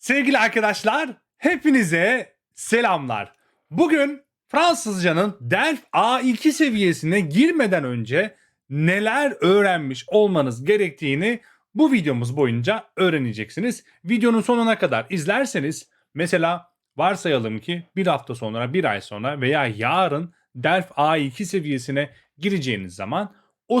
Sevgili arkadaşlar, hepinize selamlar. Bugün Fransızcanın DELF A2 seviyesine girmeden önce neler öğrenmiş olmanız gerektiğini bu videomuz boyunca öğreneceksiniz. Videonun sonuna kadar izlerseniz mesela varsayalım ki bir hafta sonra, bir ay sonra veya yarın DELF A2 seviyesine gireceğiniz zaman o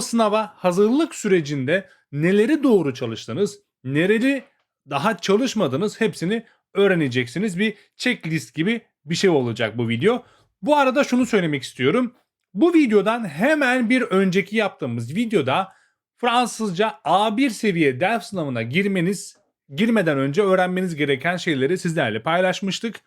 sınava hazırlık sürecinde neleri doğru çalıştınız, neleri daha çalışmadınız hepsini öğreneceksiniz. Bir checklist gibi bir şey olacak bu video. Bu arada şunu söylemek istiyorum. Bu videodan hemen bir önceki yaptığımız videoda Fransızca A1 seviye DELF sınavına girmeniz, girmeden önce öğrenmeniz gereken şeyleri sizlerle paylaşmıştık.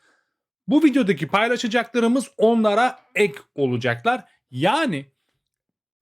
Bu videodaki paylaşacaklarımız onlara ek olacaklar. Yani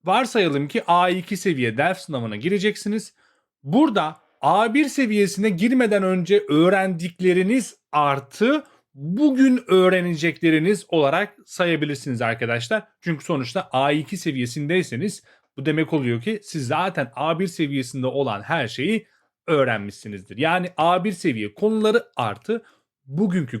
varsayalım ki A2 seviye DELF sınavına gireceksiniz. Burada A1 seviyesine girmeden önce öğrendikleriniz artı bugün öğrenecekleriniz olarak sayabilirsiniz arkadaşlar. Çünkü sonuçta A2 seviyesindeyseniz bu demek oluyor ki siz zaten A1 seviyesinde olan her şeyi öğrenmişsinizdir. Yani A1 seviye konuları artı bugünkü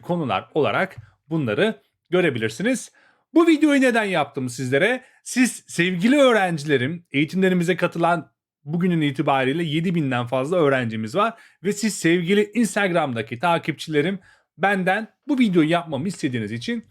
konular olarak bunları görebilirsiniz. Bu videoyu neden yaptım sizlere? Siz sevgili öğrencilerim, eğitimlerimize katılan bugünün itibariyle 7000'den fazla öğrencimiz var ve siz sevgili Instagram'daki takipçilerim benden bu videoyu yapmamı istediğiniz için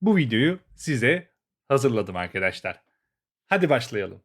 bu videoyu size hazırladım arkadaşlar. Hadi başlayalım.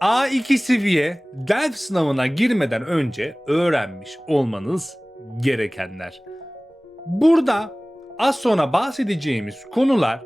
A2 seviye DELF sınavına girmeden önce öğrenmiş olmanız gerekenler. Burada az sonra bahsedeceğimiz konular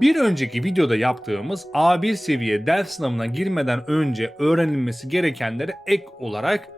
bir önceki videoda yaptığımız A1 seviye DELF sınavına girmeden önce öğrenilmesi gerekenlere ek olarak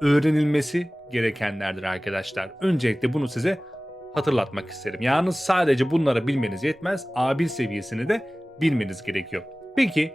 öğrenilmesi gerekenlerdir arkadaşlar. Öncelikle bunu size hatırlatmak isterim. Yalnız sadece bunları bilmeniz yetmez. A1 seviyesini de bilmeniz gerekiyor. Peki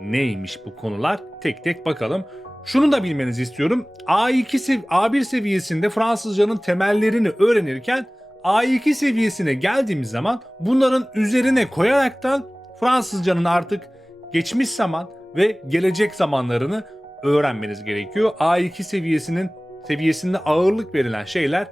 neymiş bu konular? Tek tek bakalım. Şunu da bilmenizi istiyorum. A2 sev A1 seviyesinde Fransızcanın temellerini öğrenirken A2 seviyesine geldiğimiz zaman bunların üzerine koyaraktan Fransızcanın artık geçmiş zaman ve gelecek zamanlarını öğrenmeniz gerekiyor. A2 seviyesinin seviyesinde ağırlık verilen şeyler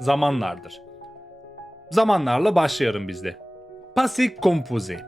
zamanlardır. Zamanlarla başlayalım biz de. Passé composé.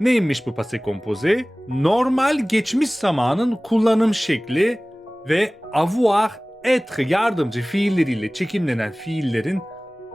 Neymiş bu passé composé? Normal geçmiş zamanın kullanım şekli ve avoir, être yardımcı fiilleriyle çekimlenen fiillerin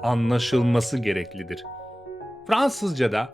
anlaşılması gereklidir. Fransızca'da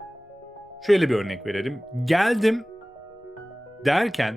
şöyle bir örnek verelim. Geldim derken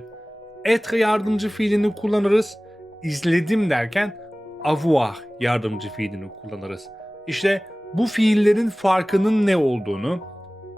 être yardımcı fiilini kullanırız. İzledim derken avoir yardımcı fiilini kullanırız. İşte bu fiillerin farkının ne olduğunu,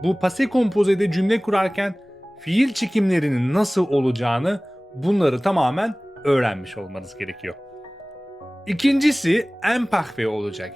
bu passé composé'de cümle kurarken fiil çekimlerinin nasıl olacağını bunları tamamen öğrenmiş olmanız gerekiyor. İkincisi imparfait olacak.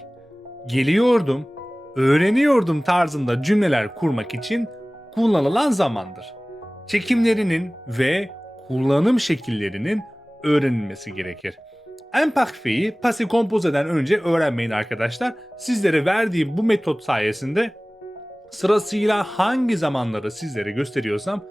Geliyordum, öğreniyordum tarzında cümleler kurmak için kullanılan zamandır. Çekimlerinin ve kullanım şekillerinin öğrenilmesi gerekir. Imparfait'i passé composé'den önce öğrenmeyin arkadaşlar. Sizlere verdiğim bu metot sayesinde sırasıyla hangi zamanları sizlere gösteriyorsam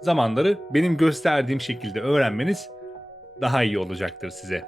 zamanları benim gösterdiğim şekilde öğrenmeniz daha iyi olacaktır size.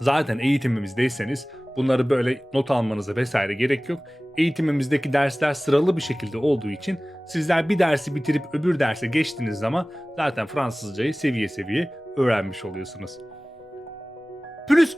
Zaten eğitimimizdeyseniz bunları böyle not almanıza vesaire gerek yok. Eğitimimizdeki dersler sıralı bir şekilde olduğu için sizler bir dersi bitirip öbür derse geçtiğiniz zaman zaten Fransızcayı seviye seviye öğrenmiş oluyorsunuz. Plus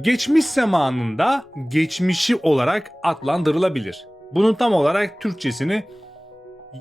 geçmiş zamanında geçmişi olarak adlandırılabilir. Bunun tam olarak Türkçesini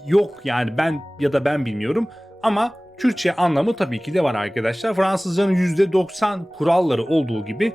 yok yani ben ya da ben bilmiyorum ama Türkçe anlamı tabii ki de var arkadaşlar. Fransızcanın %90 kuralları olduğu gibi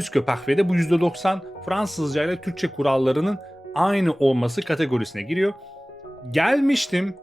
que parfait'de bu %90 Fransızca ile Türkçe kurallarının aynı olması kategorisine giriyor. Gelmiştim,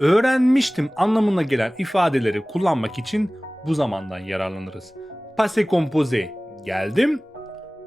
öğrenmiştim anlamına gelen ifadeleri kullanmak için bu zamandan yararlanırız. Passé composé geldim,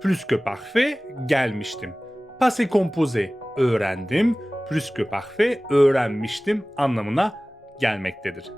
plus parfait gelmiştim. Passé composé öğrendim, plus parfait öğrenmiştim anlamına gelmektedir.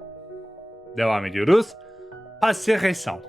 Devam ediyoruz. Passé récent.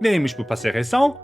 Neymiş bu passé récent?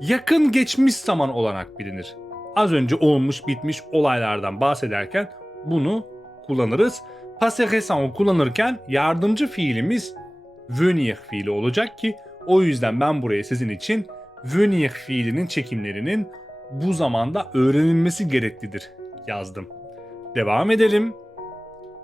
Yakın geçmiş zaman olarak bilinir. Az önce olmuş bitmiş olaylardan bahsederken bunu kullanırız. passé récent'ı kullanırken yardımcı fiilimiz venir fiili olacak ki o yüzden ben buraya sizin için venir fiilinin çekimlerinin bu zamanda öğrenilmesi gereklidir yazdım. Devam edelim.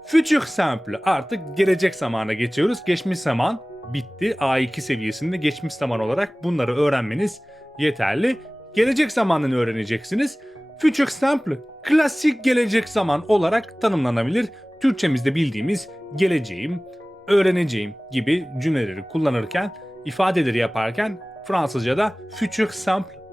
Future simple artık gelecek zamana geçiyoruz. Geçmiş zaman bitti. A2 seviyesinde geçmiş zaman olarak bunları öğrenmeniz yeterli. Gelecek zamanını öğreneceksiniz. Future simple klasik gelecek zaman olarak tanımlanabilir. Türkçemizde bildiğimiz geleceğim, öğreneceğim gibi cümleleri kullanırken, ifadeleri yaparken Fransızca'da future simple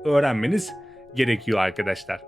öğrenmeniz gerekiyor arkadaşlar.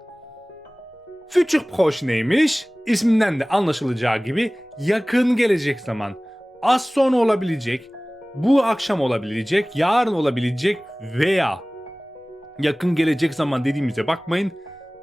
Future proche neymiş? İsminden de anlaşılacağı gibi yakın gelecek zaman. Az sonra olabilecek, bu akşam olabilecek, yarın olabilecek veya yakın gelecek zaman dediğimize bakmayın.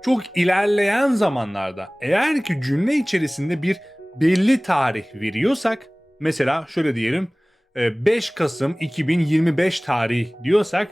Çok ilerleyen zamanlarda eğer ki cümle içerisinde bir belli tarih veriyorsak mesela şöyle diyelim e, 5 Kasım 2025 tarih diyorsak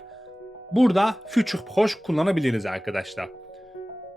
burada future proche kullanabiliriz arkadaşlar.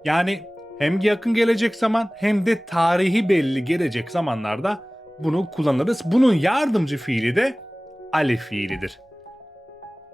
Yani hem yakın gelecek zaman hem de tarihi belli gelecek zamanlarda bunu kullanırız. Bunun yardımcı fiili de ale fiilidir.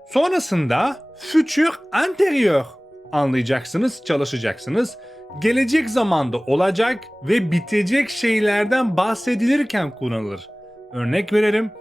Sonrasında future antérieur anlayacaksınız, çalışacaksınız. Gelecek zamanda olacak ve bitecek şeylerden bahsedilirken kullanılır. Örnek verelim.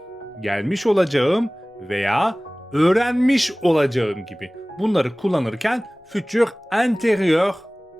Gelmiş olacağım veya öğrenmiş olacağım gibi. Bunları kullanırken future antérieur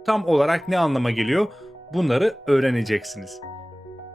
tam olarak ne anlama geliyor? Bunları öğreneceksiniz.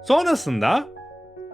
Sonrasında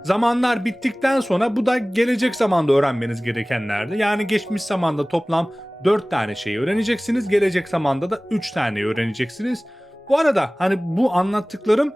zamanlar bittikten sonra bu da gelecek zamanda öğrenmeniz gerekenlerdi. Yani geçmiş zamanda toplam 4 tane şeyi öğreneceksiniz. Gelecek zamanda da 3 tane öğreneceksiniz. Bu arada hani bu anlattıklarım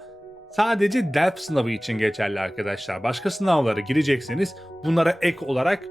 sadece DELF sınavı için geçerli arkadaşlar. Başka sınavlara girecekseniz bunlara ek olarak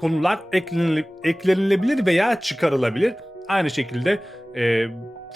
konular eklenile- eklenilebilir veya çıkarılabilir. Aynı şekilde e,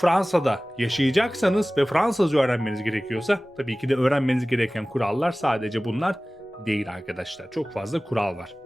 Fransa'da yaşayacaksanız ve Fransızca öğrenmeniz gerekiyorsa tabii ki de öğrenmeniz gereken kurallar sadece bunlar değil arkadaşlar. Çok fazla kural var.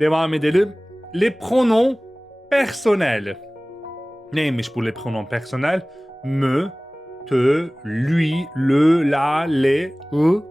Devam edelim. Les pronoms personnels. Neymiş bu les pronoms personnels? Me, te, lui, le, la, les, eux,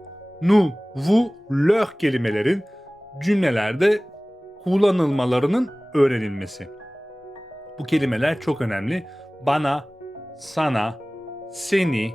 nous, vous, leur kelimelerin cümlelerde kullanılmalarının öğrenilmesi. Bu kelimeler çok önemli. Bana, sana, seni,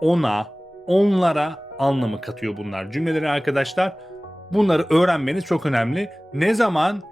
ona, onlara anlamı katıyor bunlar cümleleri arkadaşlar. Bunları öğrenmeniz çok önemli. Ne zaman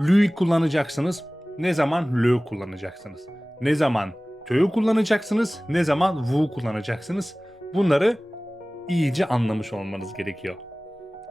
lui kullanacaksınız, ne zaman le kullanacaksınız. Ne zaman tö'yü kullanacaksınız, ne zaman vous kullanacaksınız. Bunları iyice anlamış olmanız gerekiyor.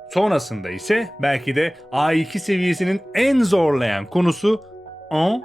Sonrasında ise belki de A2 seviyesinin en zorlayan konusu en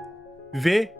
ve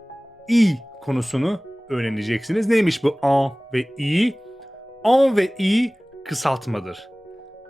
i konusunu öğreneceksiniz. Neymiş bu en ve i? En ve i kısaltmadır.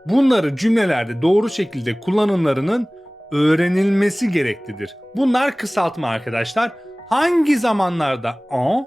Bunları cümlelerde doğru şekilde kullanımlarının öğrenilmesi gereklidir. Bunlar kısaltma arkadaşlar. Hangi zamanlarda en,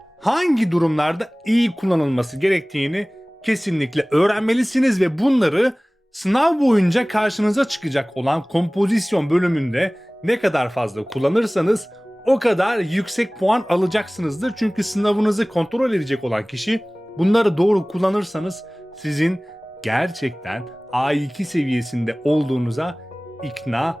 hangi durumlarda i kullanılması gerektiğini kesinlikle öğrenmelisiniz ve bunları sınav boyunca karşınıza çıkacak olan kompozisyon bölümünde ne kadar fazla kullanırsanız o kadar yüksek puan alacaksınızdır. Çünkü sınavınızı kontrol edecek olan kişi bunları doğru kullanırsanız sizin gerçekten A2 seviyesinde olduğunuza ikna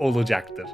olacaktır.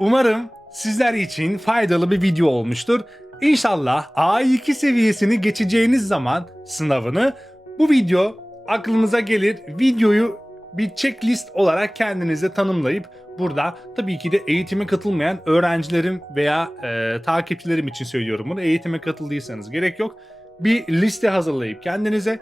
Umarım sizler için faydalı bir video olmuştur. İnşallah A2 seviyesini geçeceğiniz zaman sınavını bu video aklınıza gelir. Videoyu bir checklist olarak kendinize tanımlayıp burada tabii ki de eğitime katılmayan öğrencilerim veya e, takipçilerim için söylüyorum bunu. Eğitime katıldıysanız gerek yok. Bir liste hazırlayıp kendinize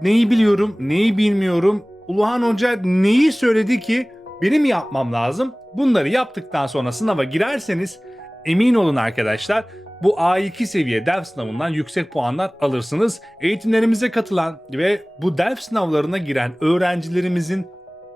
neyi biliyorum, neyi bilmiyorum, Uluhan Hoca neyi söyledi ki benim yapmam lazım. Bunları yaptıktan sonra sınava girerseniz emin olun arkadaşlar bu A2 seviye DELF sınavından yüksek puanlar alırsınız. Eğitimlerimize katılan ve bu DELF sınavlarına giren öğrencilerimizin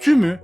tümü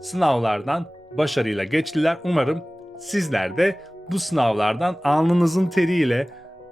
sınavlardan başarıyla geçtiler. Umarım sizler de bu sınavlardan alnınızın teriyle,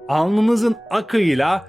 alnınızın akıyla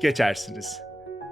geçersiniz.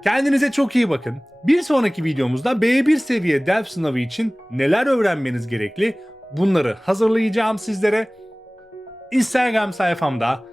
Kendinize çok iyi bakın. Bir sonraki videomuzda B1 seviye DELF sınavı için neler öğrenmeniz gerekli bunları hazırlayacağım sizlere. Instagram sayfamda,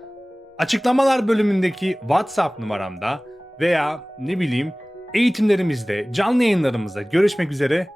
açıklamalar bölümündeki WhatsApp numaramda veya ne bileyim eğitimlerimizde, canlı yayınlarımızda görüşmek üzere.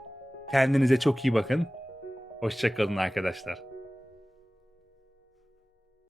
Kendinize çok iyi bakın. Hoşçakalın arkadaşlar.